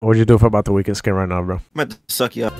What'd you do for about the Weeknd skin right now, bro? I'm about to suck you up.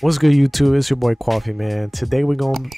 What's good, YouTube? It's your boy Kwoffe, man. Today we're gonna...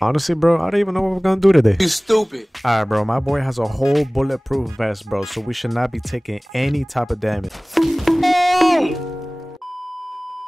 Honestly, bro, I don't even know what we're gonna do today. You stupid. Alright, bro, my boy has a whole bulletproof vest, bro, so we should not be taking any type of damage.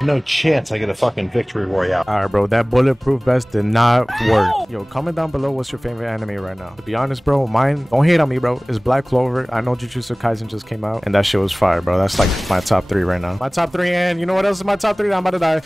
No chance I get a fucking victory royale. Alright, bro, that bulletproof vest did not work. Yo, comment down below what's your favorite anime right now. To be honest, bro, mine, don't hate on me, bro, is Black Clover. I know Jujutsu Kaisen just came out, and that shit was fire, bro. That's like my top three right now. My top three, and you know what else is my top three? I'm about to die.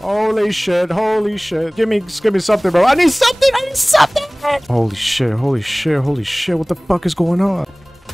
Holy shit, holy shit. Give me, give me something, bro. I need something, I need something. Holy shit, holy shit, holy shit. What the fuck is going on?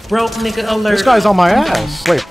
Broke nigga alert. This guy's on my ass. Wait.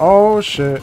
Oh shit.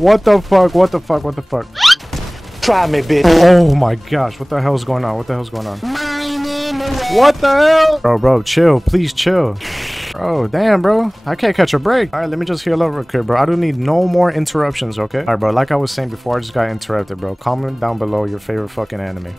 What the fuck? What the fuck? What the fuck? Try me, bitch. Oh my gosh. What the hell's going on? What the hell's going on? What the hell? Bro, bro, chill. Please chill. Bro, damn, bro. I can't catch a break. All right, let me just heal up real quick, bro. I don't need no more interruptions, okay? All right, bro. Like I was saying before, I just got interrupted, bro. Comment down below your favorite fucking anime.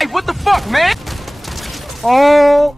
Hey, what the fuck, man? Oh!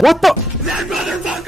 What the?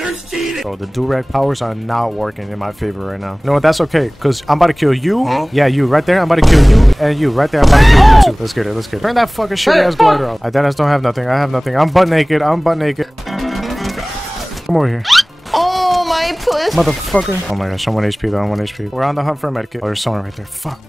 That motherfucker's cheating! Bro, the Durag powers are not working in my favor right now. You know what? That's okay, because I'm about to kill you. Yeah, you right there. I'm about to kill you. And you right there. I'm about to kill you too. Let's get it. Let's get it. Turn that fucking shit ass glider off. I dead don't have nothing. I have nothing. I'm butt naked. I'm butt naked. Come over here. Oh my pussy. Motherfucker. Oh my gosh, I'm 1 HP though. I'm 1 HP. We're on the hunt for a medkit. Oh, there's someone right there. Fuck.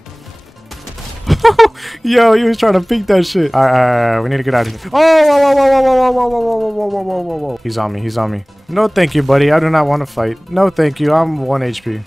Yo, he was trying to peek that shit. All right, all right, all right, we need to get out of here. Oh, whoa, whoa, whoa, whoa, whoa, whoa, whoa, whoa, whoa, whoa, whoa, whoa, whoa. He's on me. He's on me. No, thank you, buddy. I do not want to fight. No, thank you. I'm 1 HP.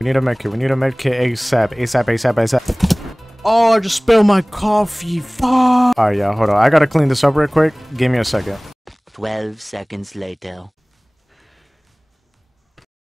We need a medkit. We need a medkit ASAP. ASAP, ASAP, ASAP. Oh, I just spilled my coffee. Fuck. All right, yeah, hold on. I gotta clean this up real quick. Give me a second. 12 seconds later.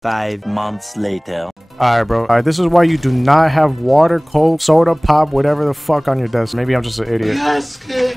Five months later. Alright, bro. Alright, this is why you do not have water, coke, soda, pop, whatever the fuck on your desk. Maybe I'm just an idiot.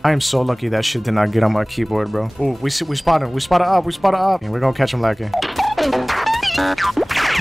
I am so lucky that shit did not get on my keyboard, bro. Ooh, we see, we spotted him. We spotted up. We spotted up. And we're gonna catch him lacking.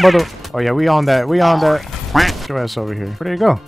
Mother. Oh yeah, we on that. We on that. Get your ass over here. Where did he go?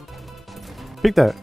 Pick that.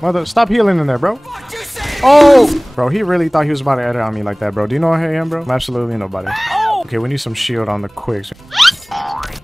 Mother, stop healing in there, bro. Oh! Bro, he really thought he was about to edit on me like that, bro. Do you know who I am, bro? I'm absolutely nobody. Oh! Okay, we need some shield on the quick.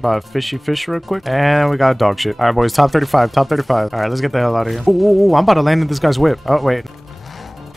A fishy fish real quick. And we got dog shit. All right, boys. Top 35. Top 35. All right, let's get the hell out of here. Ooh, ooh, ooh, I'm about to land in this guy's whip. Oh, wait.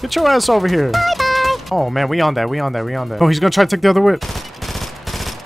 Get your ass over here. Bye -bye. Oh, man. We on that. We on that. We on that. Oh, he's going to try to take the other whip.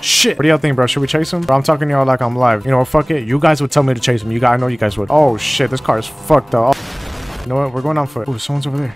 Shit. What do y'all think, bro? Should we chase him? Bro, I'm talking to y'all like I'm live. You know what? Fuck it. You guys would tell me to chase him. You guys, I know you guys would. Oh, shit. This car is fucked up. Oh. You know what? We're going on foot. Oh, someone's over there.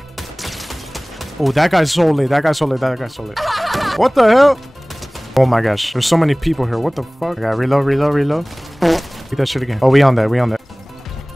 Oh, that guy's so lit. That guy's so lit. That guy's so lit. What the hell? Oh my gosh, there's so many people here. What the fuck? I got reload, reload, reload. Get that shit again. Oh, we on that. We on that.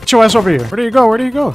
Get your ass over here. Where do you go? Where do you go?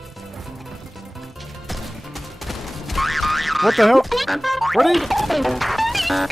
What the hell? Do you...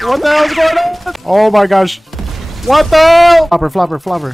What the hell's going on? Oh my gosh. What the hell? Flopper, flopper, flopper.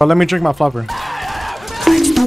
Oh, let me drink my flopper.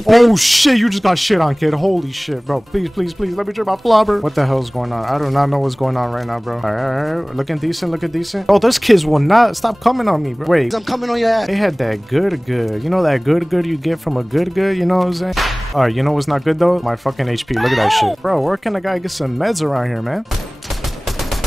Oh shit, you just got shit on, kid. Holy shit, bro. Please, please, please, let me drink my flopper. What the hell's going on? I do not know what's going on right now, bro. All right, all right. Looking decent, looking decent. Oh, those kids will not stop coming on me, bro. Wait. I'm coming on your ass. They had that good good. You know that good good you get from a good good, you know what I'm saying? All right, you know what's not good though? My fucking HP. Look at that shit. Bro, where can a guy get some meds around here, man?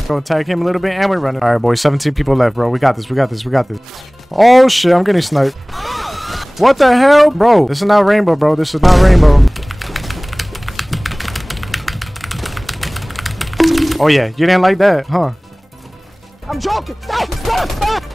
Go attack him a little bit and we're running. All right, boys. 17 people left, bro. We got this. We got this. We got this. Oh shit, I'm getting sniped. What the hell? Bro, this is not rainbow, bro. This is not rainbow. Oh, yeah. You didn't like that, huh? I'm joking.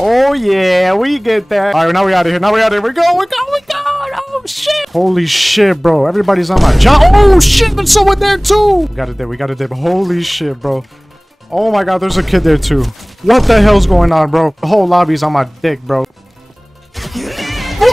Oh, yeah. We get that. All right, now we out of here. Now we out of here. We go. We go. We go. Oh, shit. Holy shit, bro. Everybody's on my job. Oh, shit. There's someone there, too. We got it there. We got it there. Holy shit, bro. Oh, my God. There's a kid there, too. What the hell's going on, bro? The whole lobby's on my dick, bro.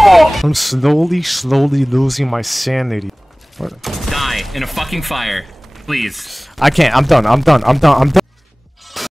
I'm slowly, slowly losing my sanity. What? Die in a fucking fire. Please. I can't. I'm done. I'm done. I'm done. I'm done.